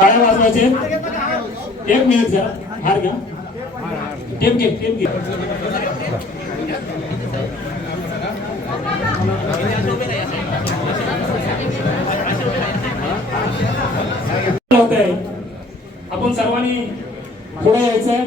काय वाजवायचे? एक मिनिट घ्या हार घ्या. टेप घे टेप घे. होतंय? आपण सर्वांनी पुढे यायचंय.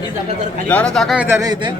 जरा जागा द्या रे इथे.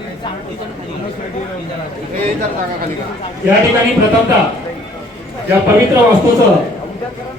जरा जागा खाली का या ठिकाणी प्रथमतः या पवित्र वास्तूचं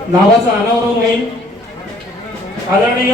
नावाचं अनावरण होईल आदरणीय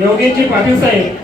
योगीजी पाटील साहेब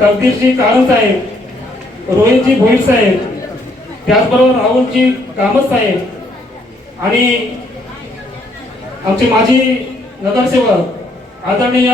तकदीरजी कारंत साहेब रोहितजी भोईर साहेब त्याचबरोबर राहुलजी कामत साहेब आणि आमचे माजी नगरसेवक आदरणीय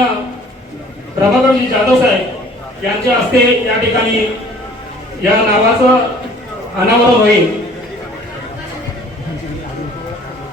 प्रभाकरजी जाधव साहेब यांच्या हस्ते या ठिकाणी या नावाचं अनावरण होईल.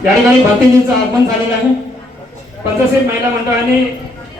या ठिकाणी भक्तीजींचं आगमन झालेलं आहे. पंचशील महिला मंडळाने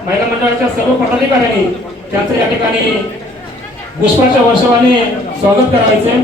महिला मंडळाच्या सर्व पदाधिकाऱ्यांनी त्यांचं या ठिकाणी पुष्पाच्या वर्षावाने स्वागत करायचे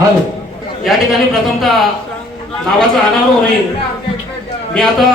हो. या ठिकाणी प्रथमतः नावाचा अनावर होईल. मी आता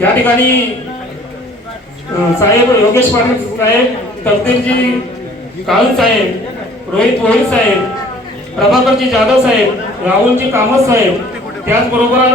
या ठिकाणी साहेब योगेश पाटील साहेब तकदीरजी काळू साहेब रोहित भोईर साहेब प्रभाकरजी जाधव साहेब राहुलजी कामत साहेब त्याचबरोबर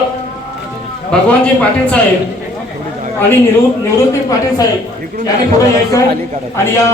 भगवानजी पाटील साहेब आणि निवृ- निवृत्ती पाटील साहेब यांनी पुढे यायचं. आणि या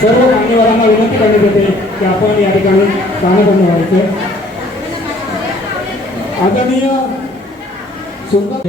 सर्व मान्यवरांना विनंती करण्यात येते की आपण या ठिकाणी स्थानबद्ध व्हायचे आदरणीय सुंदर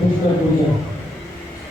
सोबत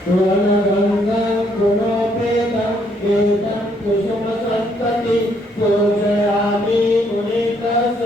पूजा गुणोपेतं वेदं कुसुमसन्तति पूजयामि मुनितस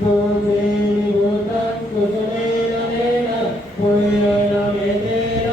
पूजे निभूतं कुसुमेन नेन पुण्येन मेदेन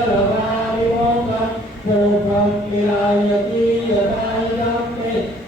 विरायति यदा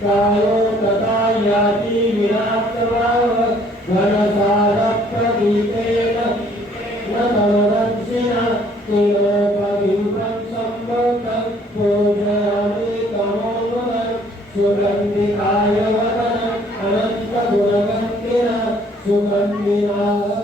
कायो तथा याति विनाशभाव सुगन्धिकाय वदनम् अनन्तगुणगन्धिन सुगन्धिनागन्धेन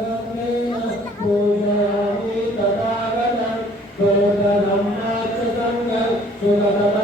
पूजयामि तथागतं गोधनं नाच सङ्गं सुगतम